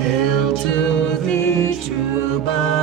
Hail to thee, true body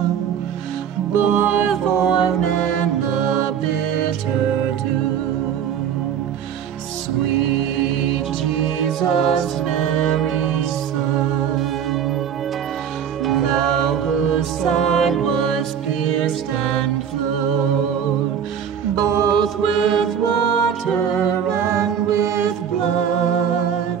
and flowed, both with water and with blood,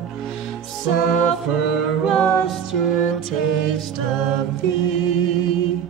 suffer us to taste of thee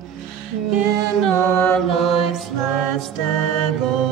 in our life's last agony.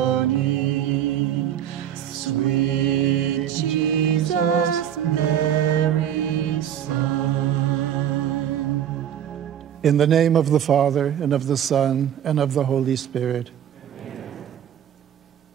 In the name of the Father, and of the Son, and of the Holy Spirit.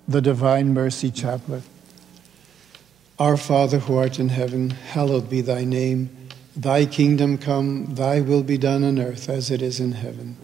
The Divine Mercy Chaplet. Our Father who art in heaven, hallowed be thy name. Thy kingdom come, thy will be done on earth as it is in heaven.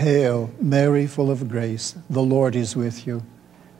Hail, Mary, full of grace, the Lord is with you.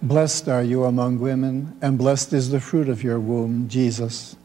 Blessed are you among women, and blessed is the fruit of your womb, Jesus.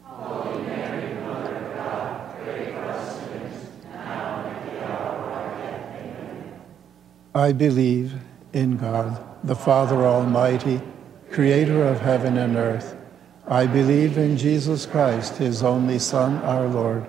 I believe in God, the Father Almighty, creator of heaven and earth. I believe in Jesus Christ, his only Son, our Lord.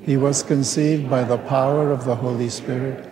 He was conceived by the power of the Holy Spirit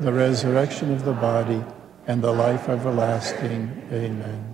the resurrection of the body, and the life everlasting. Amen.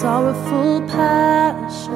sorrowful passion.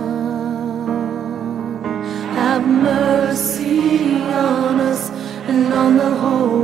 Have mercy on us and on the whole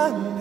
ben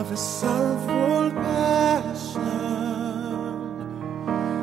of a sorrowful passion.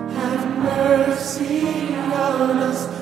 Have mercy on us.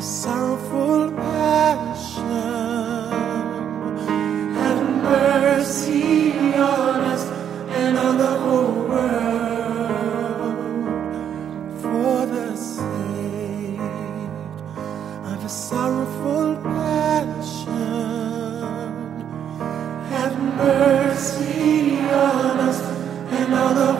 sorrowful passion.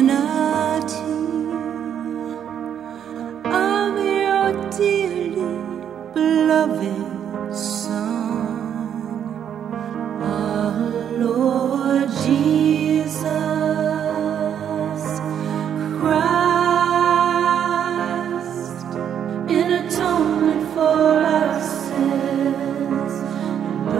enough.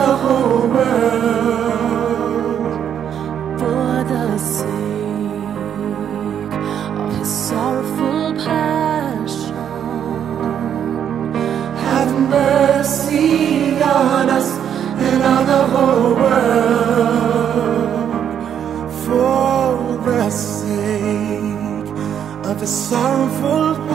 保护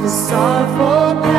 of a sorrowful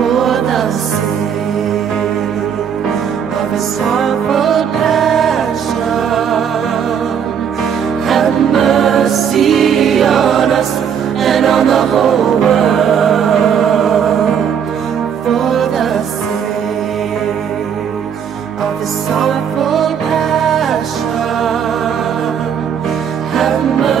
summer.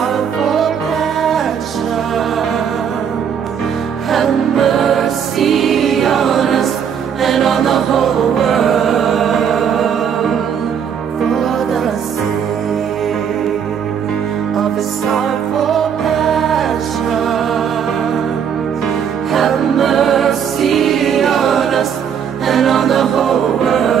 Have mercy on us and on the whole world.